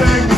sing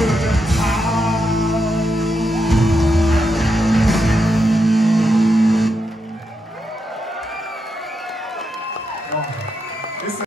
Wow.